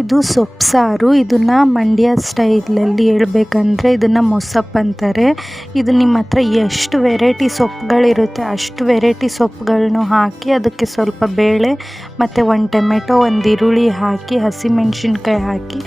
ಇದು ಸೊಪ್ಪು ಸಾರು ಇದನ್ನು ಮಂಡ್ಯ ಸ್ಟೈಲಲ್ಲಿ ಹೇಳ್ಬೇಕಂದ್ರೆ ಇದನ್ನ ಮೊಸಪ್ಪು ಅಂತಾರೆ. ಇದು ನಿಮ್ಮ ಹತ್ರ ಎಷ್ಟು ವೆರೈಟಿ ಸೊಪ್ಪುಗಳಿರುತ್ತೆ ಅಷ್ಟು ವೆರೈಟಿ ಸೊಪ್ಪುಗಳನ್ನು ಹಾಕಿ ಅದಕ್ಕೆ ಸ್ವಲ್ಪ ಬೇಳೆ ಮತ್ತು ಒಂದು ಟೊಮೆಟೊ, ಒಂದು ಈರುಳ್ಳಿ ಹಾಕಿ ಹಸಿಮೆಣ್ಸಿನ್ಕಾಯಿ ಹಾಕಿ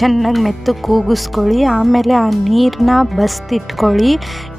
ಚೆನ್ನಾಗಿ ಮೆತ್ತಗೆ ಕೂಗಿಸ್ಕೊಳ್ಳಿ, ಆಮೇಲೆ ಆ ನೀರನ್ನ ಬಸ್ದಿಟ್ಕೊಳ್ಳಿ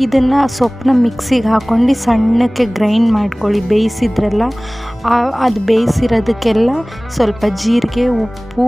ಇದನ್ನು ಸೊಪ್ಪನ್ನ ಮಿಕ್ಸಿಗೆ ಹಾಕ್ಕೊಂಡು ಸಣ್ಣಕ್ಕೆ ಗ್ರೈಂಡ್ ಮಾಡ್ಕೊಳ್ಳಿ ಬೇಯಿಸಿದ್ರಲ್ಲ. ಅದು ಬೇಯಿಸಿರೋದಕ್ಕೆಲ್ಲ ಸ್ವಲ್ಪ ಜೀರಿಗೆ, ಉಪ್ಪು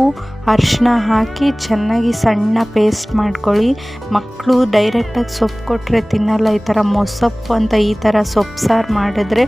ಅರಿಶಿನ ಹಾಕಿ ಚೆನ್ನಾಗಿ ಸಣ್ಣ ಪೇಸ್ಟ್ ಮಾಡ್ಕೊಳ್ಳಿ. ಮಕ್ಕಳು ಡೈರೆಕ್ಟಾಗಿ ಸೊಪ್ಪು ಕೊಟ್ಟರೆ ತಿನ್ನಲ್ಲ, ಈ ಥರ ಮೊಸಪ್ಪು ಅಂತ ಈ ಥರ ಸೊಪ್ಪು ಸಾರು ಮಾಡಿದ್ರೆ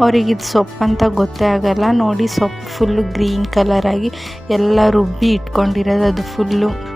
ಅವ್ರಿಗೆ ಇದು ಸೊಪ್ಪು ಅಂತ ಗೊತ್ತೇ ಆಗೋಲ್ಲ. ನೋಡಿ ಸೊಪ್ಪು ಫುಲ್ಲು ಗ್ರೀನ್ ಕಲರಾಗಿ ಎಲ್ಲ ರುಬ್ಬಿ ಇಟ್ಕೊಂಡಿರೋದು, ಅದು ಫುಲ್ಲು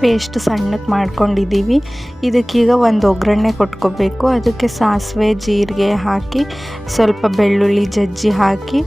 ಪೇಸ್ಟ್ ಸಣ್ಣಕ್ಕೆ ಮಾಡ್ಕೊಂಡಿದ್ದೀವಿ. ಇದಕ್ಕೀಗ ಒಂದು ಒಗ್ಗರಣೆ ಕೊಟ್ಕೋಬೇಕು. ಅದಕ್ಕೆ ಸಾಸಿವೆ, ಜೀರಿಗೆ ಹಾಕಿ, ಸ್ವಲ್ಪ ಬೆಳ್ಳುಳ್ಳಿ ಜಜ್ಜಿ ಹಾಕಿ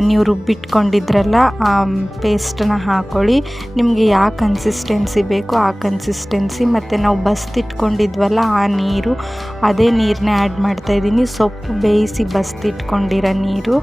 ನೀವು ರುಬ್ಬಿಟ್ಕೊಂಡಿದ್ರಲ್ಲ, ಆ, ಪೇಸ್ಟನ್ನ ಹಾಕ್ಕೊಳ್ಳಿ ನಿಮಗೆ ಯಾವ ಕನ್ಸಿಸ್ಟೆನ್ಸಿ ಬೇಕೋ ಆ ಕನ್ಸಿಸ್ಟೆನ್ಸಿ ಮತ್ತು ನಾವು ಬಸ್ತಿಟ್ಕೊಂಡಿದ್ವಲ್ಲ, ಆ ನೀರು, ಅದೇ ನೀರನ್ನೇ ಆ್ಯಡ್ ಮಾಡ್ತಾಯಿದ್ದೀನಿ ಸೊಪ್ಪು ಬೇಯಿಸಿ ಬಸ್ತಿಟ್ಕೊಂಡಿರೋ ನೀರು.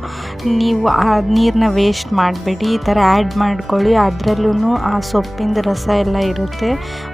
ನೀವು ಆ ನೀರನ್ನ ವೇಸ್ಟ್ ಮಾಡಬೇಡಿ. ಈ ಥರ ಆ್ಯಡ್ ಮಾಡ್ಕೊಳ್ಳಿ. ಅದರಲ್ಲೂ ಆ ಸೊಪ್ಪಿಂದ ರಸ ಎಲ್ಲ ಇರುತ್ತೆ.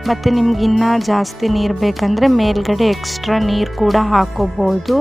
ಮತ್ತು ನಿಮ್ಗೆ ಇನ್ನೂ ಜಾಸ್ತಿ ನೀರು ಬೇಕಂದರೆ ಮೇಲ್ಗಡೆ ಎಕ್ಸ್ಟ್ರಾ ನೀರು ಕೂಡ ಹಾಕೋಬೋದು.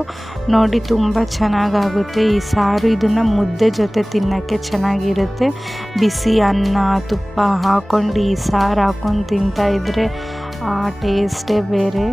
ನೋಡಿ ತುಂಬ ಚೆನ್ನಾಗಾಗುತ್ತೆ. ಈ ಸಾರು ಇದನ್ನು ಮುದ್ದೆ ಜೊತೆ ತಿನ್ನೋಕ್ಕೆ ಚೆನ್ನಾಗಿರುತ್ತೆ. ಬಿಸಿ ಅನ್ನ, ತುಪ್ಪ ಹಾಕ್ಕೊಂಡು ಈ ಸಾರು ಹಾಕ್ಕೊಂಡು ಇದ್ದರೆ ಆ ಟೇಸ್ಟೇ ಬೇರೆ.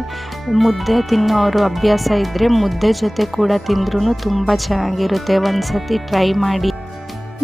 ಮುದ್ದೆ ತಿನ್ನೋರು ಅಭ್ಯಾಸ ಇದ್ದರೆ ಮುದ್ದೆ ಜೊತೆ ಕೂಡ ತಿಂದ್ರೂ ತುಂಬ ಚೆನ್ನಾಗಿರುತ್ತೆ. ಒಂದು ಸತಿ ಟ್ರೈ ಮಾಡಿ.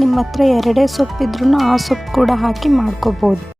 ನಿಮ್ಮ ಹತ್ರ ಎರಡೇ ಸೊಪ್ಪಿದ್ರೂ ಆ ಸೊಪ್ಪು ಕೂಡ ಹಾಕಿ ಮಾಡ್ಕೋಬೋದು.